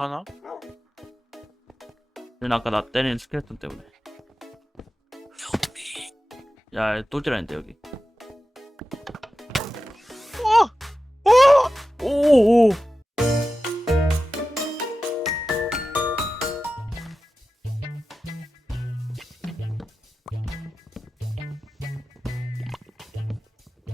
하나? 얘는 아까 나 때리는 스켈레톤 때문에. 야 또지라는데 여기. 어! 오오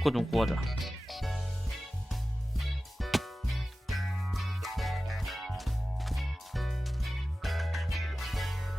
먹을 거 좀 구하자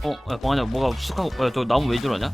어, 야, 광아냐, 뭐가 쑥하고, 야, 저 나무 왜 저러냐?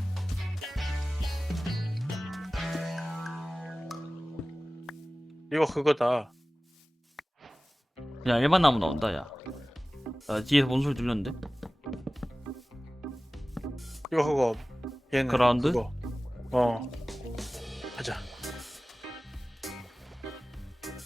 이거 그거다. 그냥 일반 나무 나온다, 야. 야, 뒤에서 뭔 소리 들렸는데? 이거 그거 얘는 그라운드? 그거. 어.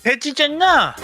돼지잖아.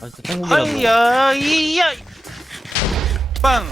아, 진짜. 하이야 이야. 빵.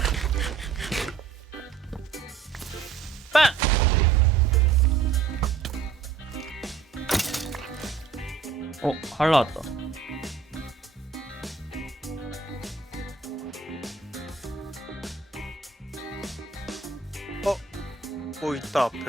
빵. 어, 활 나왔다. 있다 앞에.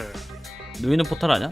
누이는 포탈 아냐?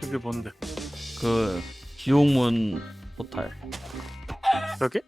그게 뭔데? 그, 지옥문 포탈. 여기?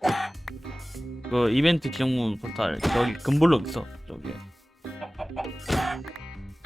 그, 이벤트 지옥문 포탈. 저기, 금블럭 있어, 저기.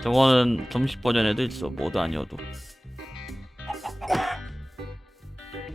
저거는 점식 버전에도 있어, 모드 아니어도.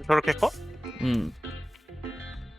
저렇게 커? 음,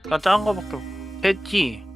나 작은 거밖에 없. 돼지.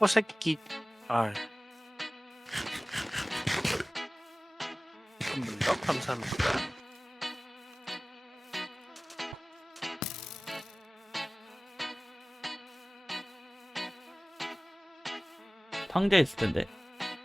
꼬새끼. 아. 한번 더 감사합니다. 상자 있을 텐데.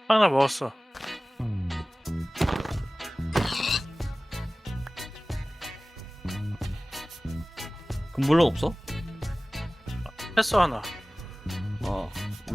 하나 먹었어. 금블럭 없어? 패스 하나.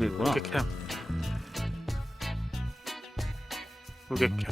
어, 위에 있구나. 두개 캠. 두개 캠.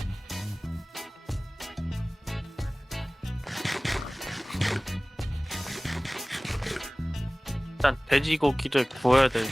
일단 돼지고기를 구워야 되는.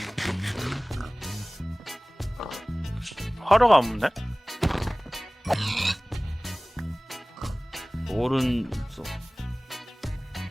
화로가 없네? 오른 있어.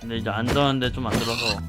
근데 이제 안전한데 좀 안 들어서.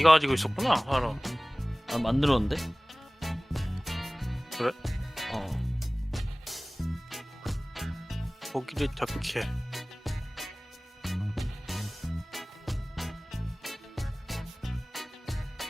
네가 가지고 있었구나 화로. 아 만들었는데? 그래? 어. 고기를 덕해.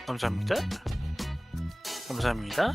감사합니다. 감사합니다.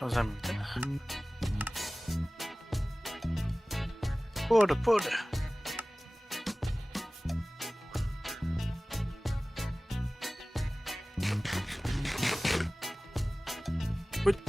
감사합니다. 뿌르 뿌르.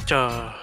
으짜.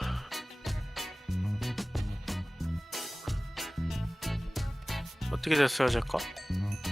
어떻게 됐어요, 제 거?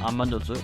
안 만졌어요?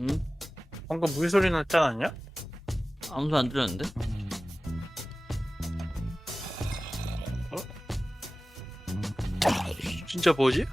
응? 방금 물 소리 났지 않았냐? 아무 소리 안 들렸는데? 진짜 뭐지?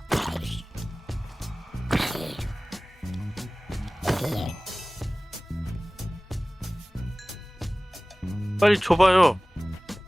빨리 줘봐요.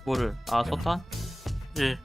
뭐를? 아 서탄? 예.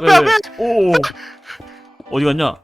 앞에 왜, 앞에! 왜? 오. 어디 갔냐?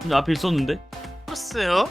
근데 앞에 있었는데? 글쎄요.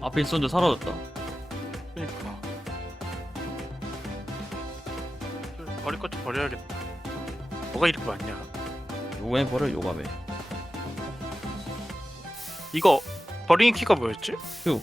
앞에 있었는데 사라졌다. 그니까. 버릴 것좀 버려야겠다. 뭐가 이렇게 많냐? 요거에 버려 요감에. 이거 버리는 키가 뭐였지? Q.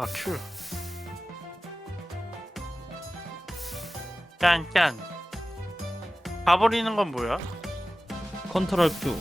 아 Q. 짠짠. 다 버리는 건 뭐야? 컨트롤 Q.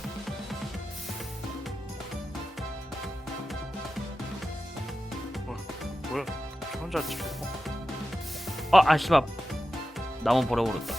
뭐야? 혼자 치고. 아, 아 씨발. 나만 버려버렸다.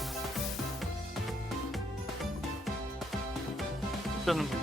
쓰는군요.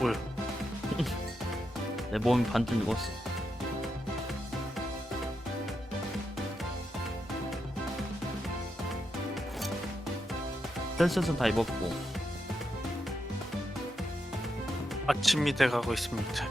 뭐야? 내 몸이 반쯤 익었어. 셀셋은 다 입었고 아침이 돼가고 있습니다.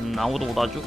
음 아무도 못 와줘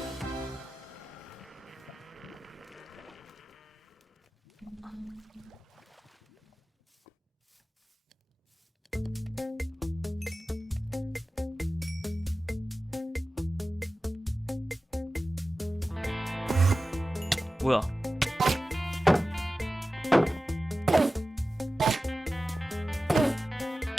뭐야?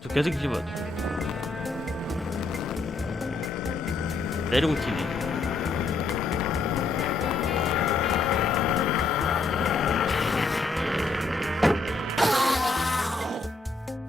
저 계속 집어야 돼 내리고 TV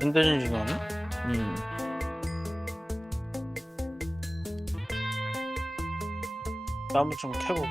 핸드진 중요하네? 나무 좀 캐고.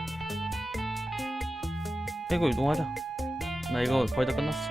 이거 이동하자 나 이거 거의 다 끝났어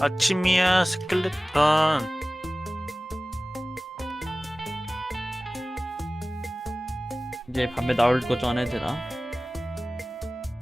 아침이야 스켈레톤. 이제 밤에 나올 걱정 안 해도 되나?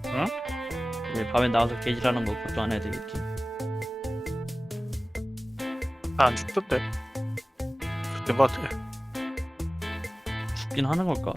응? 이제 밤에 나와서 개질하는 거 걱정 안 해도 되겠지 아, 안 죽던데. 그때 것 같아. 죽긴 하는 걸까?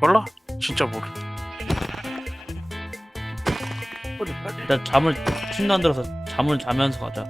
몰라. 진짜 모르. 빨리 빨리. 일단 잠을 침대 안 들어서 잠을 자면서 가자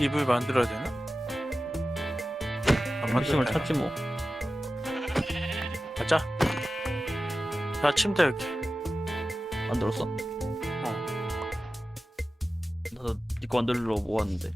입을 만들어야 되나? 안 핵심을 만들어야 찾지 뭐 되나? 가자. 자 침대 여기. 만들었어? 어. 나도 니거 만들러 모았는데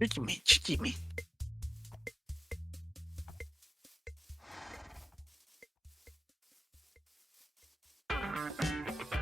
치지미 치지미.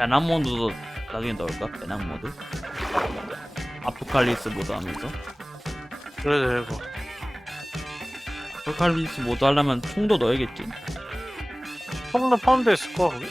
배낭 모드도 나중에 넣을까? 배낭 모드? 아포칼리스 모드 하면서 그래도 되고. 아포칼리스 모드 하려면 총도 넣어야겠지 파운드 했을 거야 거기.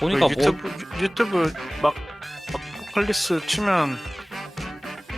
보니까 그뭐 유튜브 유- 유튜브 막 아포칼리스 치면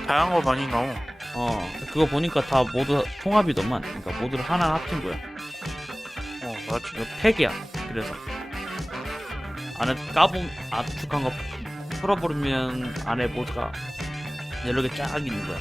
다양한 거 많이 나오. 어 그거 보니까 다 모두 통합이더만 그러니까 모두를 하나 합친 거야 어 맞아. 이거 팩이야 그래서 안에 까봄 압축한 거 풀어버리면 안에 모두가 여러 개 쫙 있는 거야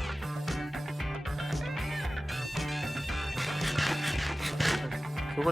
그거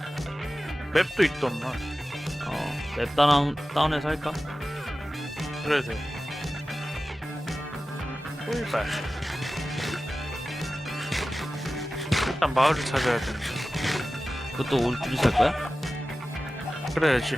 맵도 있던만. 어, 맵 다운 다운해서 할까? 그래야 돼. 꿀발. 일단 마을을 찾아야 돼. 그것도 우리 둘이서 할 거야? 그래야지.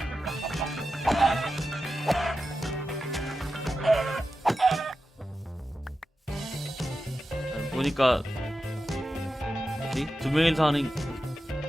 아, 보니까 뭐지? 두 명이서 하는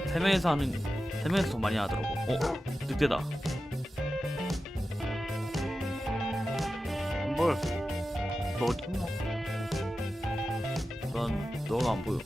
세 명이서 하는 세 명이서 더 많이 하더라고. 어, 늑대다. 뭘? 너 어디 있노? 난 너가 안 보여.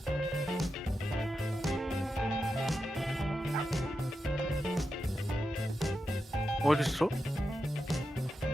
어디 있어?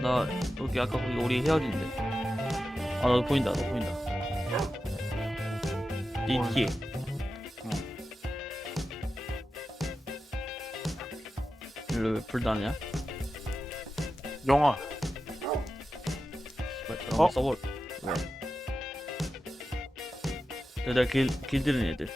나 여기 아까 거기 우리 헤어진데. 아, 너 보인다. 너 보인다. 네 뭘? 뒤에. 어. 일로 왜 불 다냐? 영화. 어? 써볼. 왜? 내가 길, 길 들은 애들.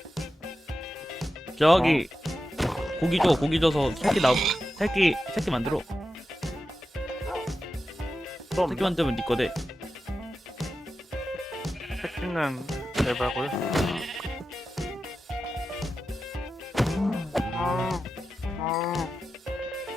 저기 고기 줘, 고기 줘서 새끼 나 새끼 새끼 만들어. 또 새끼 만들면 네 거대. 새끼는 에바고요.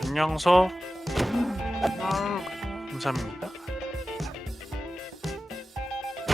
안녕서. 감사합니다.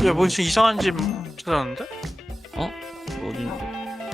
야, 뭔지 이상한 집 찾았는데? 너 어디 있는데?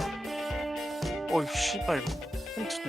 어이, 씨발, 이거.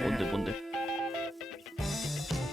뭔데 뭔데?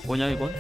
뭐냐 이건?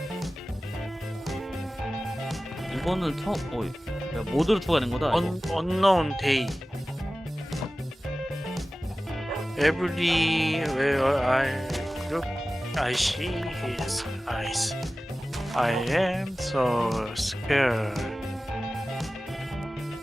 이거는 처음 어이 야, 모드로 추가된 거다. 이거. Un, unknown day. Everywhere I look, I see his eyes. I am so scared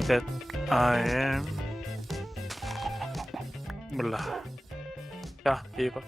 that I am. 몰라. 야, 이거.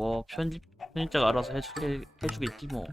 뭐 편집 편집자가 알아서 해주게 해주겠지 뭐.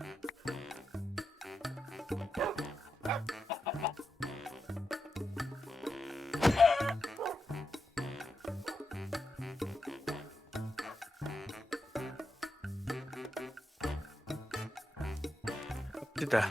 갑시다.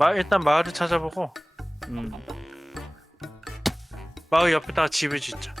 마, 일단 마을을 찾아보고 음 마을 옆에다가 집을 짓자.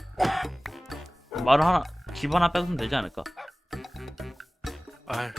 말을 하나 집 하나 뺏으면 되지 않을까? 아,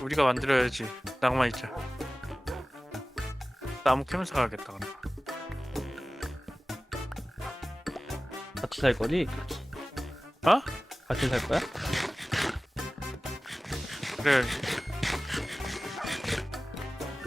우리가 만들어야지. 낭만 있자. 나무 캐면서 가야겠다. 그럼. 같이 살 거지? 어? 같이 살 거야? 그래야지.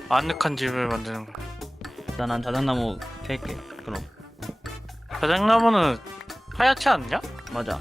아늑한 집을 만드는 거야. 일단 난 자작나무 캘게. 그럼 자작나무는 하얗지 않냐? 맞아.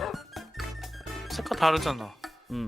색깔 다르잖아. 음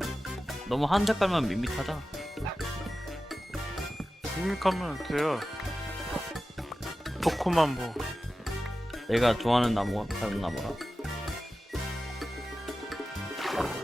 너무 한 색깔만 밋밋하잖아. 밋밋하면 돼요. 도코만 뭐. 내가 좋아하는 나무가 자작나무라.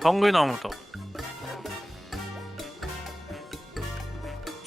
정글나무다.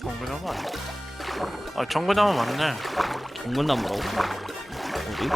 정글 나무 아니야? 아, 정글 나무 맞네. 정글 나무라고? 어디?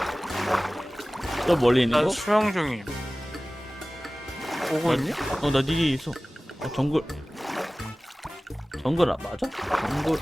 저 멀리 있는 난 거? 수영 중임. 나- 있니? 어, 나 뒤에 있어. 어, 정글. 정글 아, 맞아? 정글.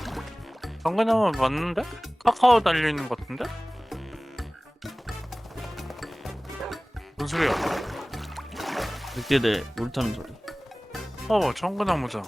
정글나무 맞는데? 카카오 달려있는 것 같은데? 뭔 소리야? 늑대들 물 타는 소리. 봐봐, 정글나무잖아.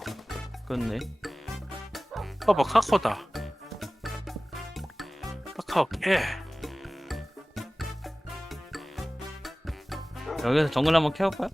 그렇네. 봐봐, 카카오다. 카카오 개. 여기서 정글 한번 캐볼까요?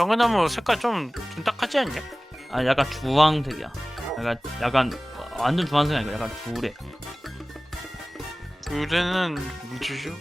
정글나무 색깔 좀, 좀 딱하지 않냐? 아, 약간 주황색이야. 약간, 약간, 어, 완전 주황색이 아니고 약간 주래. 둘에는 민주주?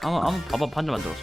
한번, 한번 봐봐, 판자 만들었어.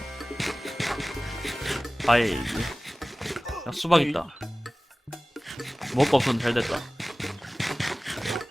아이, 야, 수박 있다. 먹을 거 없었는데 잘 됐다.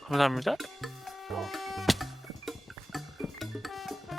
감사합니다.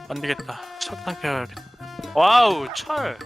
안 되겠다. 석탄 켜야겠다. 와우, 철!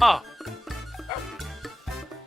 아!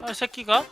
아, 이 새끼가?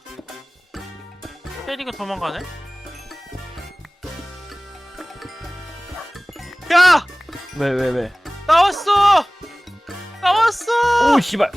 때리고 도망가네? 야! 왜 왜 왜? 나왔어! 나왔어! 오 씨발.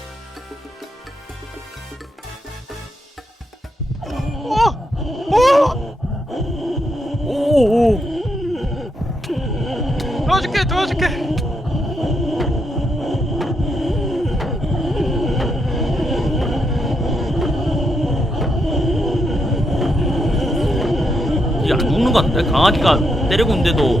것 같은데? 강아지가 때리고 있는데도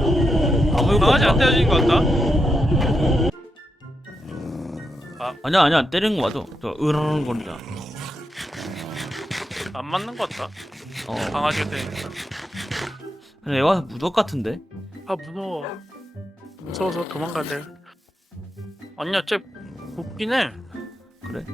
아무 효과 강아지 안 없다. 때려진 것 같다? 아니야 아니야 때리는 거 맞아. 저 으르렁 거리잖아. 안 맞는 것 같다. 어. 강아지가 때리니까. 근데 얘가 무덕 같은데? 아, 무서워. 무서워서 도망가야 돼. 아니야, 쟤 웃긴 해. 그래?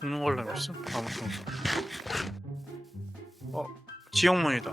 죽는 걸로 알고 있어? 아무튼. 어, 지옥문이다.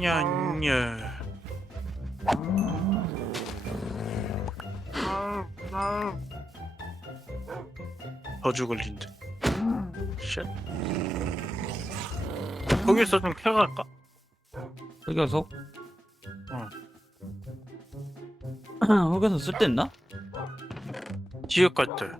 냐냐. 더 죽을 린드. 쉣. 거기서 좀 캐갈까? 흑여석? 어. 흑여석 쓸데 있나? 지옥 갈 때.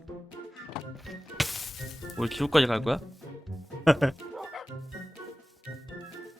우리 지옥까지 갈 거야?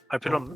갈 필요 없나?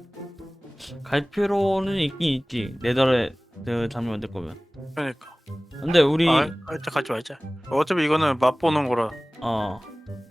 갈 필요는 있긴 있지. 네 달에 그 장면 만들 거면. 그러니까. 근데 우리 아, 일단 가지 말자. 어차피 이거는 맛보는 거라. 어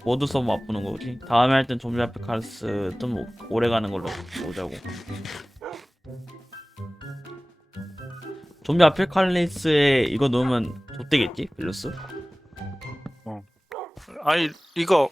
모두 서브 맛보는 거지. 다음에 할 땐 좀비 아피칼스 좀 오- 오래 가는 걸로 보자고. 좀비 아피칼리스에 이거 넣으면 좆되겠지? 빌루스? 아니 이거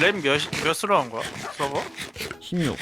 램 몇, 몇으로 한 거야? 서버? 16.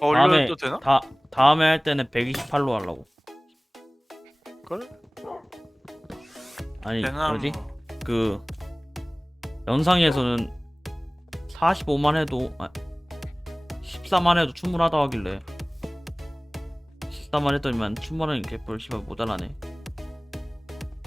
어, 올려도 되나? 다 다음에 할 때는 128로 하려고. 그래? 아니 되나? 뭐지? 뭐. 그 영상에서는 45만 해도 아, 14만 해도 충분하다 하길래 14만 했더니만 충분한 개뿔 씨발 모자라네.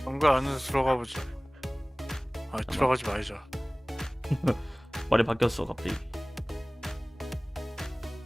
뭔가 안에 들어가 보자. 아 들어가지 말자. 말이 바뀌었어 갑자기.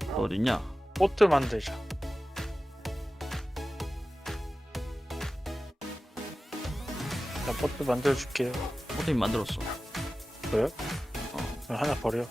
너 어딨냐? 포트 만들자. 나 포트 만들어줄게요. 어떻게 만들었어? 그럼 하나 버려.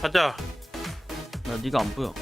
가자. 나 네가 안 보여.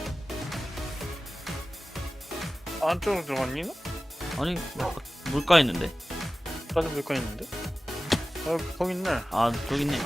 안쪽으로 들어갔니? 너? 아니 물가 있는데? 나도 물건 있는데? 아 거기 있네. 아 저기 있네.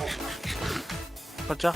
가자.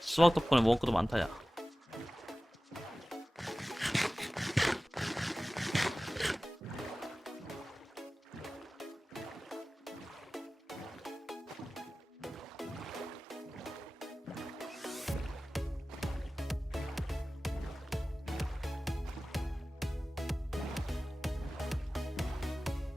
수학 덕분에 먹을 것도 많다 야.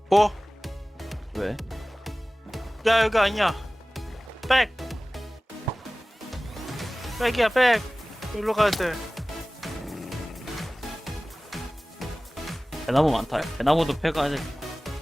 어? 왜? 야 여기 아니야. 백. 백이야 백. 일로 가야 돼. 대나무 많다. 대나무도 패가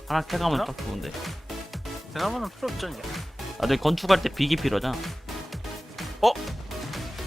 하나 캐가면 그래? 딱 좋은데. 대나무는 필요 없잖냐. 나들 건축할 때 비기 필요하잖아.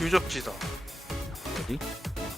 유적지다. 어디?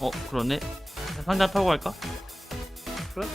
어 그러네. 상자 타고 갈까? 왜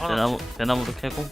하나? 대나무 대나무도 캐고.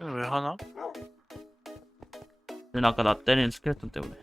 왜 하나? 얘는 아까 나 때린 스켈레톤 때문에.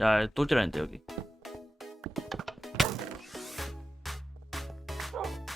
야, 또지라는데 여기.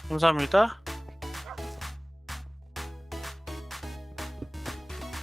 감사합니다.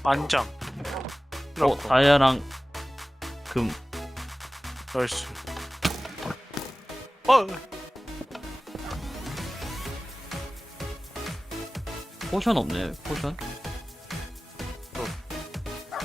만장. 어, 다이아랑 금. 나이스. 어, 포션 없네. 포션.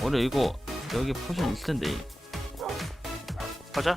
원래 이거 여기 포션 있을 텐데. 가자.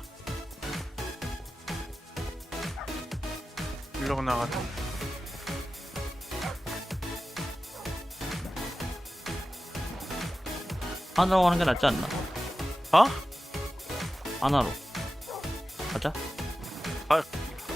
일로 나가자. 하나로 하는 게 낫지 않나? 어? 하나로. 가자.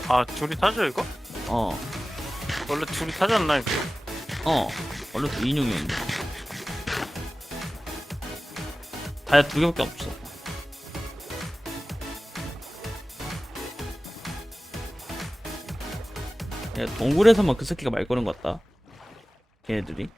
아 둘이 타죠 이거? 어. 원래 둘이 타지 않나 이거? 어. 원래 두 인용이었는데. 다이아 두 개밖에 없어. 야, 동굴에서만 그 새끼가 말 거는 것 같다. 걔네들이.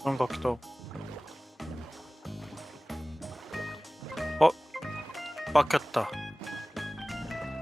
그런 것 같기도 하고. 막혔다.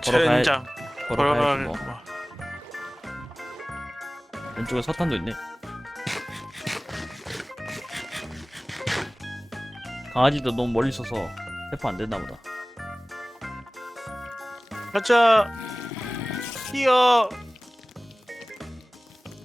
걸어가야- 젠장. 걸어 가야지 걸어가야 뭐. 뭐. 왼쪽에 서탄도 있네. 강아지도 너무 멀리 있어서 해프 안 됐나 보다. 가자. 뛰어.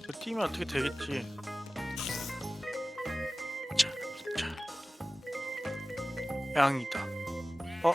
저 뛰면 어떻게 되겠지? 자, 자. 양이다. 어?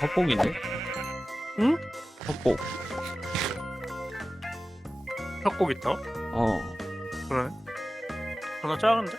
야, 헛복인데? 응? 헛복. 협곡 있다. 어. 그러네. 존나 작은데?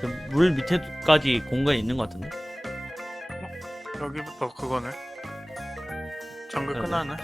그물 밑에까지 공간이 있는 것 같은데? 여기부터 그거네. 정글 그러네. 끝나네.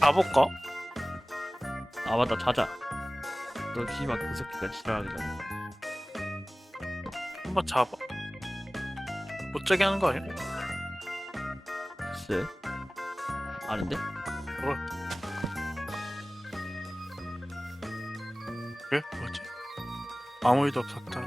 가볼까? 아 맞다 자자. 너 씨발 그 새끼가 지랄하기 전에. 한번 잡아. 못 자게 하는 거 아니야? 글쎄. 아닌데? 그래? 뭐지? 아무 일도 없었다.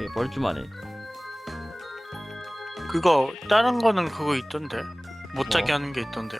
예, 멀쩡하네. 그거 다른 거는 그거 있던데. 못 자게 뭐? 하는 게 있던데.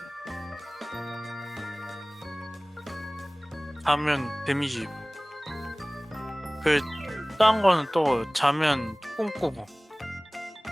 자면 데미지. 그 다른 거는 또 자면 꿈꾸고.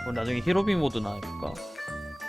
그럼 나중에 히로비 모드나 해볼까?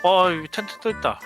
어 여기 텐트 또 있다.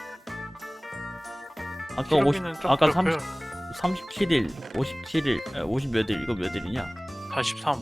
아까 50, 여기는 좀 아까 그렇고요. 30, 37일, 57일, 50 몇 일, 이거 몇 일이냐? 43.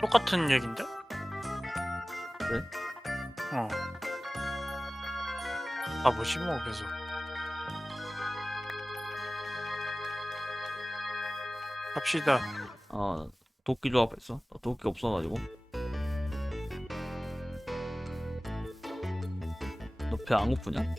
똑같은 얘긴데? 그래? 어. 가보시 뭐 계속. 갑시다. 어, 도끼 조합했어? 어, 도끼 없어가지고. 너 배 안 고프냐?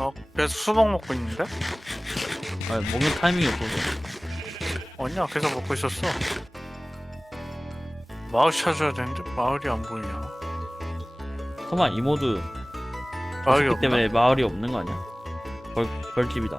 어, 계속 수박 먹고 있는데? 아니, 먹는 타이밍이 없어서. 아니야, 계속 먹고 있었어. 마을 찾아야 되는데 마을이 안 보이냐? 설마 이 모드 마을이 없나? 때문에 마을이 없는 거 아니야? 벌, 벌집이다.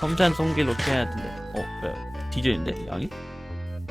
손길 놓게 해야 되는데. 어, 왜? 뒤져있는데? 양이?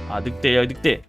아, 늑대, 야, 늑대!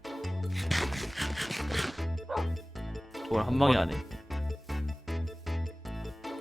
저걸 한 방에 안 해.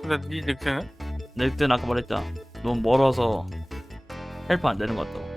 근데 니 늑대는? 늑대는 아까 말했잖아. 너무 멀어서 헬프 안 되는 것 같다고.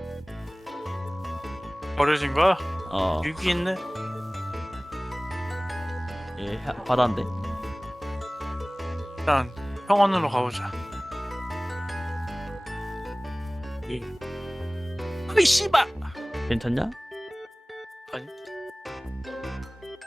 버려진 거야? 어, 여기 있네? 예, 하- 바다인데? 일단 평원으로 가보자. 이. 으이 씨발! 괜찮냐?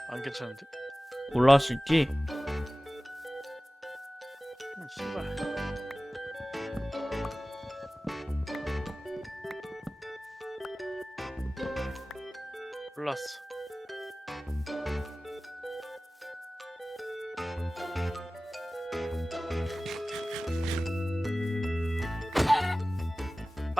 안 괜찮은데? 올라갈 수 있지? 음, 씨발. 올랐어.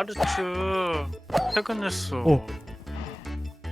아르츠 퇴근했어. 어.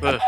왜?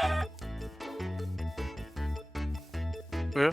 왜?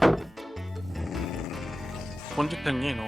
언제 했니 너?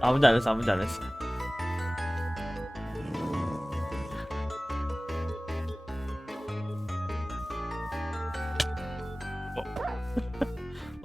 아무 문제 안 했어, 아무 문제 안 했어.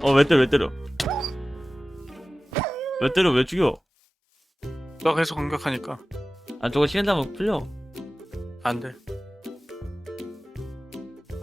어, 왜 때려, 왜 때려? 왜 때려, 왜 죽여? 나 계속 공격하니까. 아, 저거 시간 잡으면 풀려. 안돼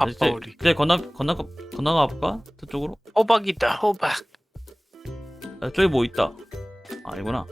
이제- 아빠 우리 이제 건너 건너 건너가 볼까? 저쪽으로? 호박이다 호박 아, 저기 뭐 있다. 아니구나.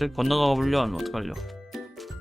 저기 저기 건너가 보려 하면 어떡하려?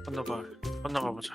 건너가 건너가 보자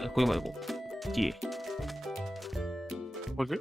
아, 거기 말고 뒤에. 어디?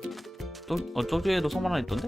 저, 어, 저기에도 섬 하나 있던데?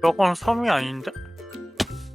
저건 섬이 아닌데?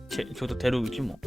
제, 저도 대륙이지 뭐.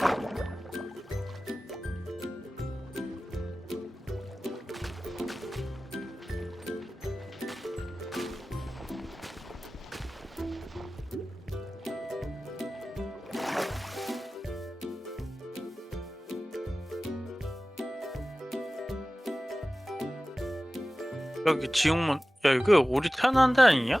지옥문 야 이거 우리 태어난 데 아니냐?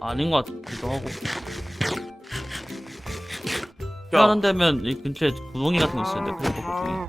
아닌 것 같기도 하고. 야 하는 데면 이 근처에 구덩이 같은 거 있었는데 그래도 구덩이.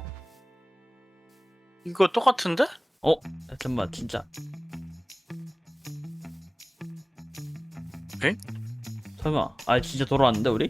이거 똑같은데? 어? 잠깐만 진짜. 에? 설마 아 진짜 돌아왔는데 우리?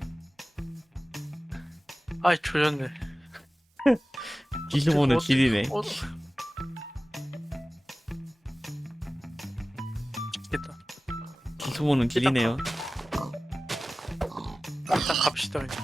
아이 조졌네 뒤집어는 어- 길이네. 어... 뒤집어는 길이네요. 일단 갑시다 그냥.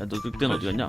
야너 늑대는 어디 갔냐?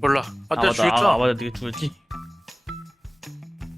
몰라 아 내가 맞다. 죽였잖아 아, 아 맞아 네가 죽였지.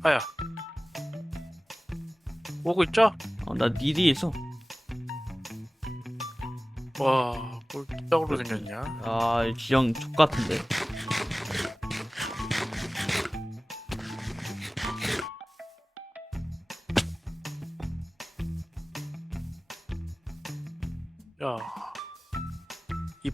아 야 오고 있죠? 어 나네 뒤에 있어. 와뭘 짝으로 생겼냐 아, 이 지형 족 같은데.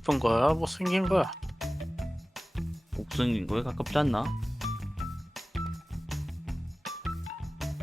이쁜 거야? 뭐 생긴 거야? 옥성인 거에 가깝지 않나?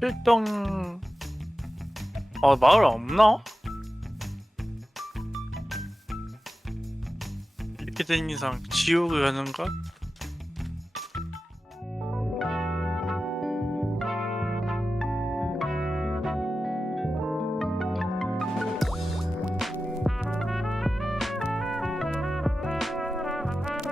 필동 아 마을 없나? 이렇게 된 이상 지옥을 가는가?